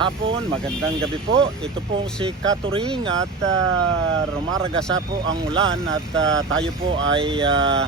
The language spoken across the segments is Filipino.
hapon, magandang gabi po. Ito po si Katuring at uh, rumaragasa po ang ulan at ah, tayo po ay ah,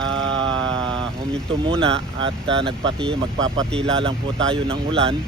ah, huminto muna at ah, nagpati, magpapatila lang po tayo ng ulan.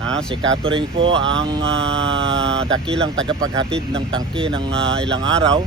Ah, si Katuring po ang ah, dakilang tagapaghatid ng tangke ng ah, ilang araw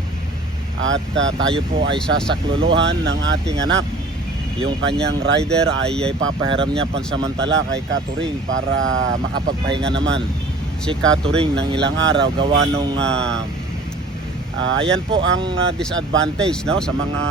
at ah, tayo po ay sasaklolohan ng ating anak yung kanyang rider ay ipapahiram niya pansamantala kay Katuring para makapagpahinga naman. Si Katuring ng ilang araw gawa nung ah, ah, ayan po ang ah, disadvantage no sa mga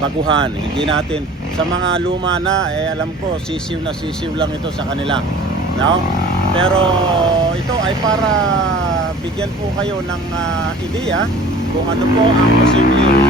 baguhan. Hindi natin sa mga luma na eh alam ko sisiw na sisiw lang ito sa kanila no? Pero ito ay para bigyan po kayo ng ah, ideya kung ano po ang posibleng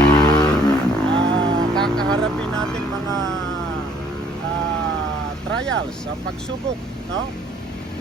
trials sa pagsubok no?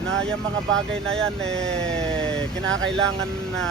Na yung mga bagay na yan eh kinakailangan na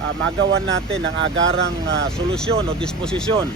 ah, magawan natin ng agarang ah, solusyon o disposisyon.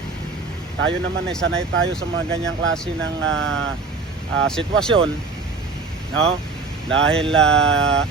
Tayo naman ay sanay tayo sa mga ganyang klase ng ah, ah, sitwasyon no? Dahil ah,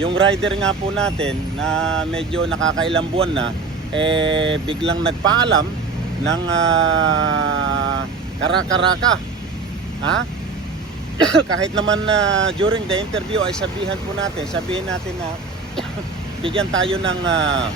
yung rider nga po natin na medyo nakakailang buwan na eh biglang nagpaalam ng ah, karaka-raka ha? Kahit naman na during the interview ay sabihan po natin sabihin natin na bigyan tayo ng ah,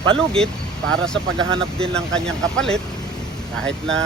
palugit para sa paghahanap din ng kanyang kapalit. Kahit na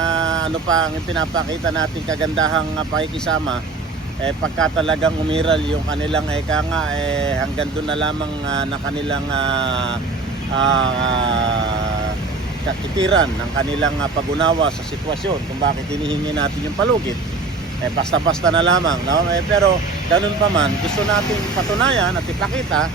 ano pa ang pinapakita natin kagandahang ah, pakikisama eh pagka talagang umiral yung kanilang eka nga eh hanggang doon na lamang ah, na kanilang ah, ah, kakitiran ng kanilang ah, pag-unawa sa sitwasyon kung bakit hinihingi natin yung palugit. Eh basta-basta na lamang no? Eh, pero ganun pa man gusto nating patunayan at ipakita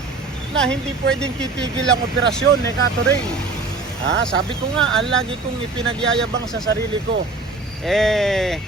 na hindi pwedeng titigil ang operasyon ni Katuring ah sabi ko nga ang lagi kong ipinagyayabang sa sarili ko eh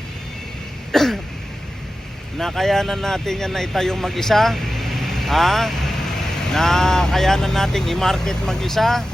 nakayanan natin yan na itayong mag-isa ha? Na kayanan nating i-market mag-isa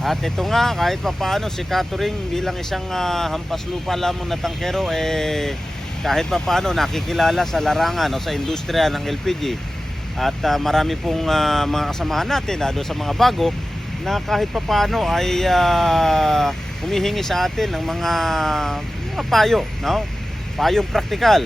at ito nga kahit papaano si Katuring bilang isang ah, hampas lupa lamang na tangkero eh kahit papaano nakikilala sa larangan o sa industriya ng LPG at ah, marami pong ah, mga kasamahan natin lalo sa mga bago na kahit papaano ay ah, humihingi sa atin ng mga mga payo no payong praktikal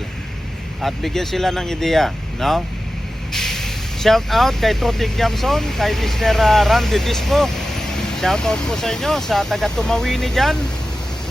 at bigyan sila ng ideya no Shout out kay Totik Jamson, kay Mr. Randy Dispo. Shout out po sa inyo sa taga Tumawini diyan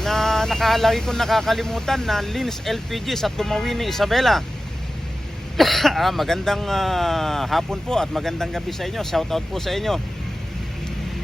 na nakalagi kong nakakalimutan na Lins LPG sa Tumawini, Isabela. ah, magandang ah, hapon po at magandang gabi sa inyo. Shout out po sa inyo.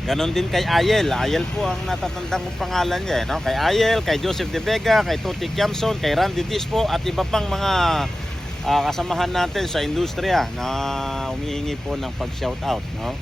Ganon din kay Ayel. Ayel po ang natatandang kong pangalan niya. Eh, no? Kay Ayel, kay Joseph De Vega, kay Totik Jamson, kay Randy Dispo at iba pang mga ah, kasamahan natin sa industriya na humihingi po ng pag-shoutout. No?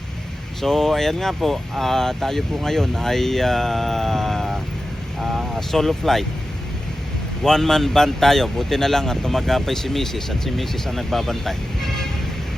So, ayan nga po, ah, tayo po ngayon ay ah, ah, solo flight. One man band tayo. Buti na lang at tumagapay si Mrs. at si Mrs. ang nagbabantay.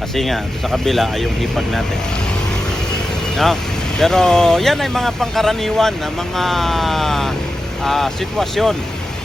Kasi nga, sa kabila ay yung hipag natin. No? Pero yan ay mga pangkaraniwan na mga ah, sitwasyon.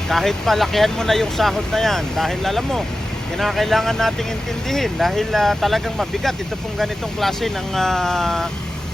Kahit palakihan mo na yung sahod na yan. Dahil alam mo, kinakailangan nating intindihin dahil ah, talagang mabigat ito pong ganitong klase ng ah,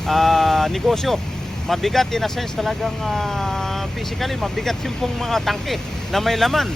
ah, negosyo. Mabigat in a sense talagang ah, physically mabigat yung pong mga tangke na may laman.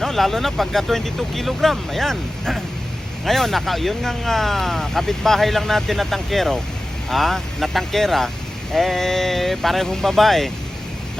No, lalo na pagka 22 kilogram. Ayan. Ngayon, naka, yun nga uh, kapitbahay lang natin na tangkero, ah, na tangkera, eh parehong babae,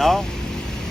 no?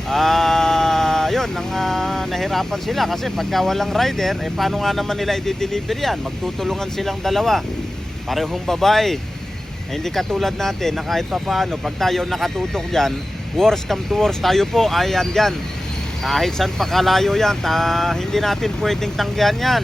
Ah, yun, nang ah, nahirapan sila kasi pagka walang rider, eh paano nga naman nila i-deliver yan? Magtutulungan silang dalawa. Parehong babae. Eh, hindi katulad natin na kahit pa paano, pag tayo nakatutok diyan, worst come to worst, tayo po ay andyan. Kahit saan pa kalayo yan, ta, hindi natin pwedeng tanggihan yan.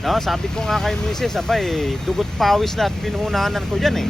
No, sabi ko nga kay Mrs. abay, dugot pawis na at pinuhunanan ko diyan eh.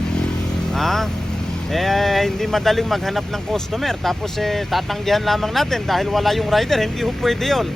Ha? Eh hindi madaling maghanap ng customer tapos eh tatanggihan lamang natin dahil wala yung rider, hindi ho pwede 'yon.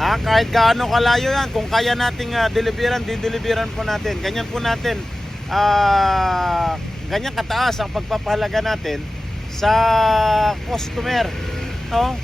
Ha, kahit gaano kalayo yan, kung kaya nating uh, deliveran, dideliveran po natin. Ganyan po natin ah ganyan kataas ang pagpapahalaga natin sa customer. No?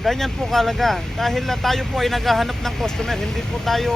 Ganyan po kalaga. Dahil na tayo po ay naghahanap ng customer, hindi po tayo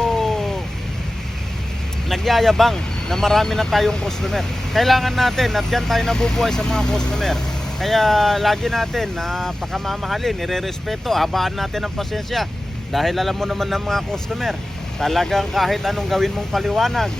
nagyayabang na marami na tayong customer. Kailangan natin at yan tayo nabubuhay sa mga customer. Kaya lagi natin na pakamamahalin, nire-respeto, habaan natin ang pasensya. Dahil alam mo naman ng mga customer, talagang kahit anong gawin mong paliwanag,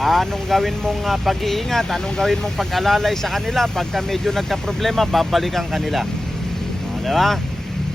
anong gawin mong ah, pag-iingat, anong gawin mong pag-alalay sa kanila, pagka medyo nagka-problema, babalikan kanila. O, di ba?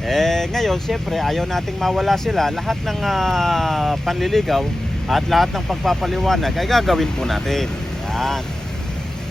Eh, ngayon, siyempre, ayaw nating mawala sila. Lahat ng ah, panliligaw at lahat ng pagpapaliwanag ay gagawin po natin. Yan.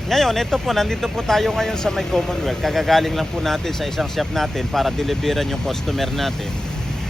Ngayon, ito po, nandito po tayo ngayon sa may Commonwealth. Kagagaling lang po natin sa isang shop natin para deliveran yung customer natin.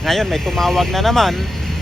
Ngayon, may tumawag na naman.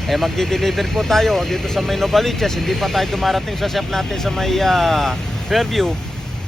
Eh, magdi-deliver po tayo dito sa may Novaliches. Hindi pa tayo dumarating sa shop natin sa may ah, Fairview.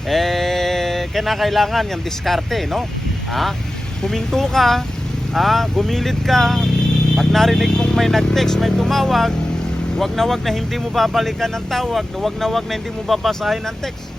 Eh, kinakailangan yung diskarte, no? Ah, huminto ka, ah, gumilid ka. Pag narinig mong may nag-text, may tumawag, wag na wag na hindi mo babalikan ng tawag, wag na wag na hindi mo babasahin ang text.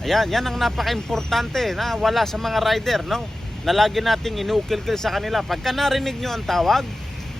Ayan, yan ang napaka-importante na wala sa mga rider, no? Na lagi nating inuukil-kil sa kanila. Pagka narinig nyo ang tawag,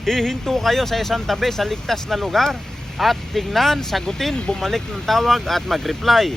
hihinto kayo sa isang tabi sa ligtas na lugar at tingnan, sagutin, bumalik ng tawag at mag-reply.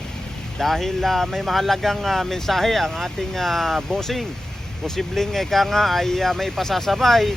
Dahil ah, may mahalagang ah, mensahe ang ating ah, bossing. Posibleng eka nga ay ah, may pasasabay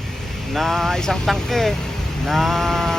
na isang tangke na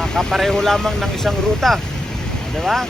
kapareho lamang ng isang ruta. Di ba?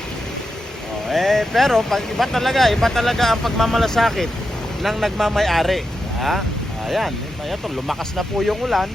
Oh, eh, pero pag iba talaga, iba talaga ang pagmamalasakit ng nagmamay-ari. Ha? Ayan, ayan to, lumakas na po yung ulan.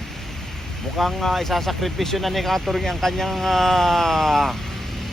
Mukhang uh, isasakripisyo na ni Katuring ang kanyang ah,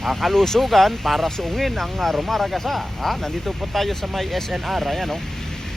ah, kalusugan para suungin ang uh, Rumaragasa. Ha? Nandito po tayo sa may SNR. Ayan, oh.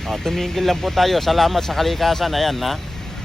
Ah, tumingil lang po tayo. Salamat sa kalikasan. Ayan, ha?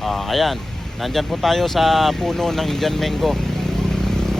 Ah, ayan. Nandyan po tayo sa puno ng Indian Mango.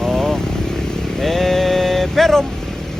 Oo. Eh, pero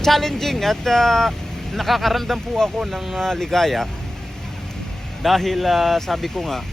challenging at ah, nakakaramdam po ako ng ah, ligaya dahil ah, sabi ko nga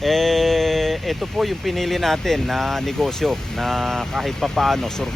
eh ito po yung pinili natin na negosyo na kahit papaano sur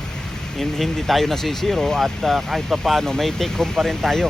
hin- hindi tayo nasisiro at ah, kahit papaano may take home pa rin tayo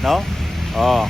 no oh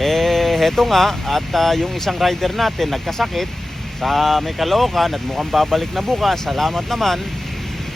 eh heto nga at ah, yung isang rider natin nagkasakit sa may Caloocan at mukhang babalik na bukas salamat naman.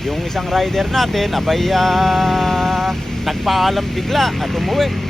Yung isang rider natin abay ah, nagpaalam bigla at umuwi.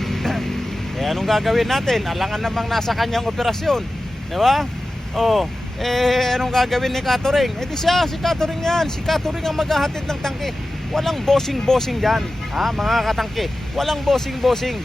Eh anong gagawin natin? Alangan namang nasa kanyang operasyon di ba? Oh eh anong gagawin ni Katuring? Eh di siya si Katuring yan. Si Katuring ang maghahatid ng tangke. Walang bossing bossing dyan ha mga katangke. Walang bossing bossing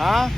ha?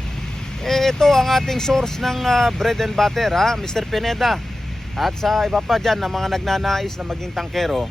Eh ito ang ating source ng ah, bread and butter ha Mr. Pineda at sa iba pa dyan na mga nagnanais na maging tangkero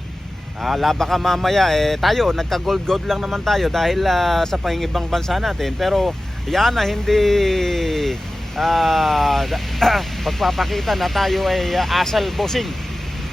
Ah, laba ka mamaya eh tayo nagka gold lang naman tayo dahil ah, sa pangibang bansa natin. Pero yan na hindi ah, pagpapakita na tayo ay ah, asal bossing.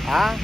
Ha?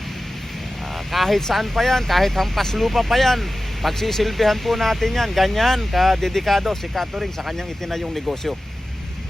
Ah, kahit saan pa yan kahit hampas lupa pa yan pagsisilbihan po natin yan. Ganyan kadedikado si Katuring sa kanyang itinayong negosyo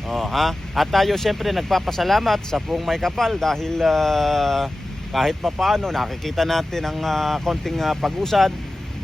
oh, ha at tayo siyempre nagpapasalamat sa pong may kapal dahil ah, kahit papaano nakikita natin ang ah, konting ah, pag-usad,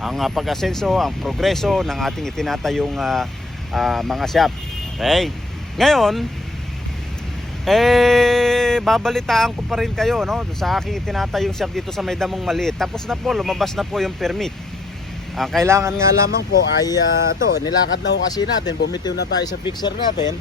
ang ah, pag-asenso, ang progreso ng ating itinatayong ah, ah, mga shop. Okay? Ngayon, eh babalitaan ko pa rin kayo no sa aking itinatayong shop dito sa may damong maliit. Tapos na po, lumabas na po yung permit. Ang kailangan nga lamang po ay ah, to, nilakad na ho kasi natin, bumitiw na tayo sa fixer natin.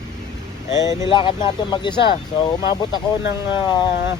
Eh nilakad natin mag-isa. So umabot ako ng ah,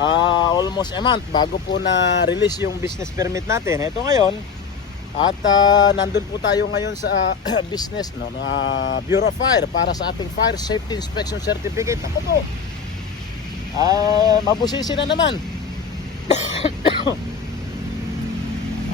ah, almost a month bago po na release yung business permit natin. Ito ngayon at ah, nandun po tayo ngayon sa business no, na Bureau of Fire para sa ating Fire Safety Inspection Certificate. Ako po. Ah, mabusisi na naman.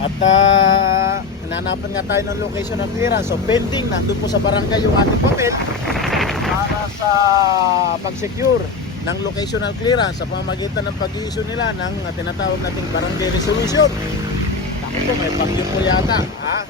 At uh, nananapan nga tayo ng location ng clearance. So pending, nandun po sa barangay yung ating papel para sa pag-secure ng locational clearance sa pamamagitan ng pag-i-issue nila ng uh, tinatawag nating barangay resolution. Po, may bagyo po yata. Ha?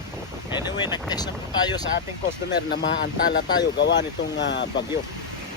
Anyway, nag-text na po tayo sa ating customer na maantala tayo gawa nitong ah, bagyo.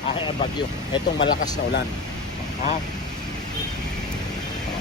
Ah, eh, bagyo. Itong malakas na ulan. Ha?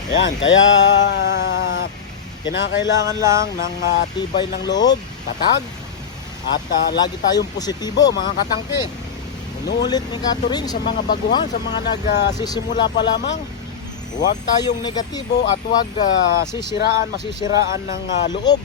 Ayan, kaya kinakailangan lang ng ah, tibay ng loob, tatag, at ah, lagi tayong positibo mga katangke. Inuulit ni Catherine sa mga baguhan, sa mga nagsisimula pa lamang, huwag tayong negatibo at huwag ah, sisiraan, masisiraan ng ah, loob.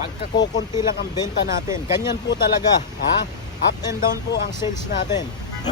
Pagkakukunti lang ang benta natin. Ganyan po talaga, ha? Up and down po ang sales natin.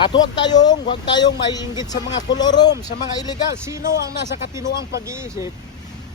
At huwag tayong, huwag tayong maiinggit sa mga kolorom, sa mga illegal. Sino ang nasa katinuang pag-iisip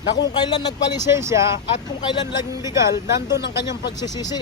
na kung kailan nagpalisensya at kung kailan laging legal, nandun ang kanyang pagsisisi.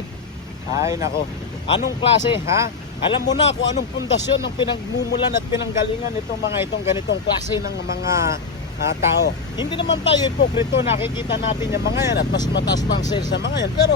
Ay nako, anong klase ha? Alam mo na kung anong pundasyon ng pinagmumulan at pinanggalingan nitong mga itong ganitong klase ng mga ah, tao. Hindi naman tayo hipokrito, nakikita natin yung mga yan at mas mataas pa ang sales sa mga yan. Pero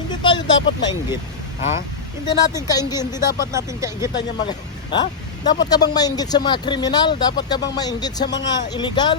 hindi tayo dapat mainggit. Ha? Hindi natin kainggit, hindi dapat natin kaingitan yung mga... Ha? Dapat ka bang mainggit sa mga kriminal? Dapat ka bang mainggit sa mga illegal?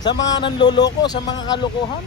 Sa mga nanloloko? Sa mga kalokohan?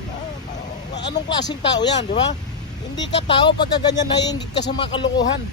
Ah, anong klaseng tao yan, di ba? Hindi ka tao pagka ganyan naiinggit ka sa mga kalokohan.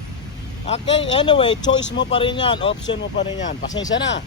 Okay, anyway, choice mo pa rin yan, option mo pa rin yan. Pasensya na.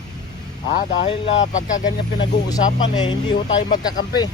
Ah, dahil ah, pagka ganyan pinag-uusapan eh, hindi ho tayo magkakampi.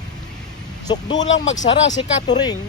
Sukdo lang magsara si Katuring,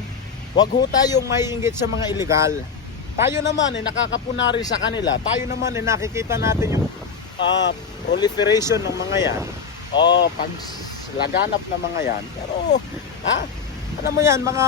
wag ho tayong maiinggit sa mga illegal. Tayo naman eh nakakapuna rin sa kanila. Tayo naman eh nakikita natin yung ah, proliferation ng mga yan. O pag laganap ng mga yan. Pero ha? Alam mo yan, mga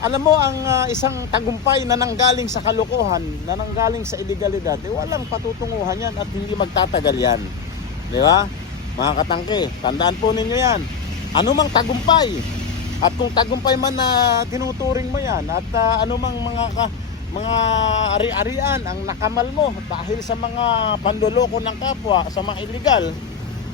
alam mo ang ah, isang tagumpay na nanggaling sa kalokohan, na nanggaling sa illegalidad, eh, walang patutunguhan yan at hindi magtatagal yan. Di ba? Mga katangke, tandaan po ninyo yan. Ano mang tagumpay, at kung tagumpay man na tinuturing mo yan, at ah, ano mang mga ka, mga ari-arian ang nakamal mo dahil sa mga pandoloko ng kapwa, sa mga illegal,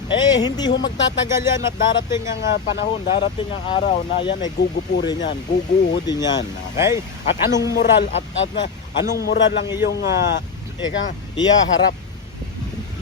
eh hindi ho magtatagal yan at darating ang ah, panahon, darating ang araw na yan ay gugupurin yan, guguho din yan. Okay? At anong moral at, at ah, anong moral ang iyong uh, eka, iyaharap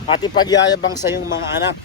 at ipagyayabang sa iyong mga anak.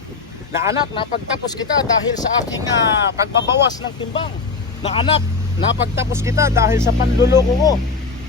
Na anak, napagtapos kita dahil sa aking ah, pagbabawas ng timbang. Na anak, napagtapos kita dahil sa panluloko ko.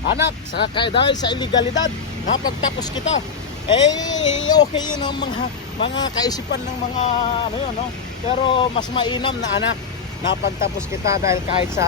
Anak, sa, dahil sa illegalidad, napagtapos kita. Eh, okay yun ang mga, mga kaisipan ng mga ano yun, no? Pero mas mainam na anak, napagtapos kita dahil kahit sa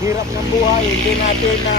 hirap ng buhay, hindi natin na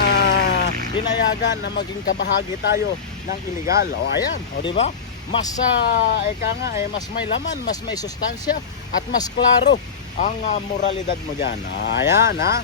pinayagan na maging kabahagi tayo ng illegal. O ayan, o di ba? Mas uh, eka nga, eh, mas may laman, mas may sustansya at mas klaro ang ah, moralidad mo diyan. ayan, ha?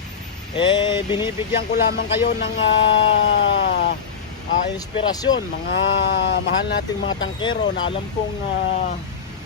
Eh binibigyan ko lamang kayo ng ah, ah, inspirasyon, mga mahal nating mga tangkero na alam kong ah,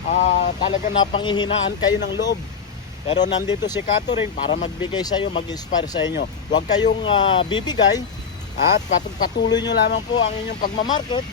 ah, talaga napanghihinaan kayo ng loob. Pero nandito si Catherine para magbigay sa iyo, mag-inspire sa inyo. Huwag kayong ah, bibigay at pat- patuloy nyo lamang po ang inyong pagmamarket.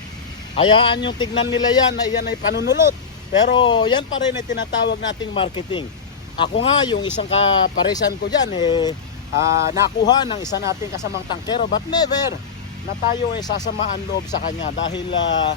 Hayaan nyo tignan nila yan na yan ay panunulot. Pero yan pa rin ay tinatawag nating marketing. Ako nga, yung isang kaparesan ko dyan, eh, ah, nakuha ng isa nating kasamang tangkero but never na tayo ay sasamaan loob sa kanya. Dahil ah,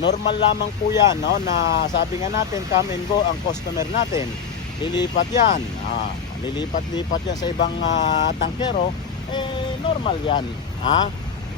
normal lamang po yan no, na sabi nga natin come and go ang customer natin. Lilipat yan. Ah, lilipat-lipat yan sa ibang ah, tangkero. Eh normal yan ha?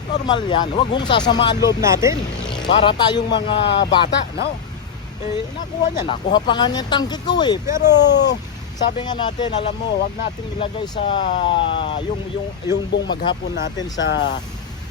Normal yan. Huwag hong sasamaan loob natin para tayong mga bata no? Eh nakuha niya. Nakuha pa nga niya tangke ko eh. Pero sabi nga natin alam mo wag nating ilagay sa yung yung yung buong maghapon natin sa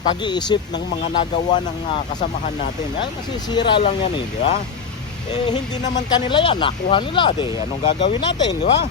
pag-iisip ng mga nagawa ng ah, kasamahan natin. Eh masisira lang yan eh di ba? Eh hindi naman kanila yan nakuha nila di. Anong gagawin natin di ba?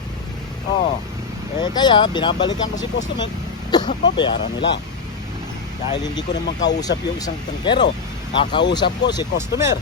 Oh eh kaya binabalikan ko si customer pabayaran nila. Dahil hindi ko naman kausap yung isang tangkero. Nakausap ko si customer.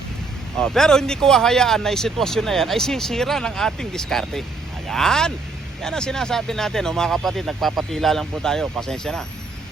Oh, pero hindi ko hahayaan na yung sitwasyon na yan ay sisira ng ating diskarte. Ayan! Yan ang sinasabi natin oh, mga kapatid. Nagpapatila lang po tayo. Pasensya na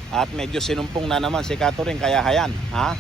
at medyo sinumpong na naman si Catherine kaya hayan ha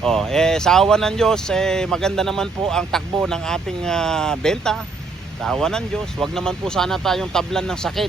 Oh, eh sa ng Diyos, eh maganda naman po ang takbo ng ating ah, benta. Sa ng Diyos, wag naman po sana tayong tablan ng sakit.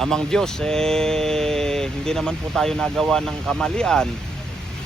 Amang Diyos, eh hindi naman po tayo nagawa ng kamalian.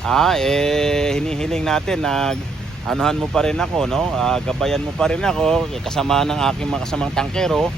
Ah, eh hinihiling natin na anuhan mo pa rin ako, no? Ah, gabayan mo pa rin ako, kasama ng aking mga kasamang tangkero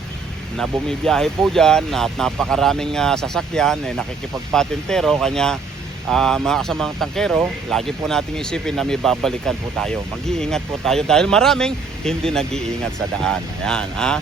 na bumibiyahe po dyan at napakaraming ah, sasakyan, eh, nakikipagpatintero, kanya Ah, mga kasamang tangkero, lagi po nating isipin na may babalikan po tayo. Mag-iingat po tayo dahil maraming hindi nag-iingat sa daan. Ayan, ha?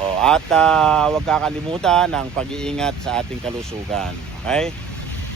O, at ah, huwag kakalimutan ang pag-iingat sa ating kalusugan. Okay?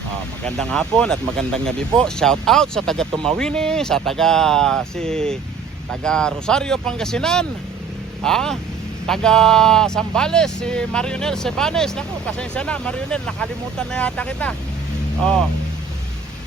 Ah, magandang hapon at magandang gabi po. Shout out sa taga Tumawini, sa taga si taga Rosario Pangasinan. Ha? Taga Sambales si Marionel Sebanes. Nako, pasensya na Marionel, nakalimutan na yata kita. Oh.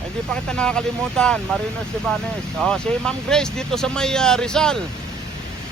Hindi pa kita nakakalimutan, Marionel Sebanes. Oh, si Ma'am Grace dito sa may ah, Rizal.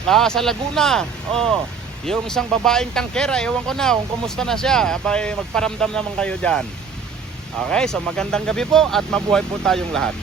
Ah, sa Laguna. Oh. Yung isang babaeng tangkera, ewan ko na kung kumusta na siya. Abay, magparamdam naman kayo dyan. Okay, so magandang gabi po at mabuhay po tayong lahat.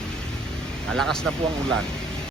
Malakas na po ang ulan.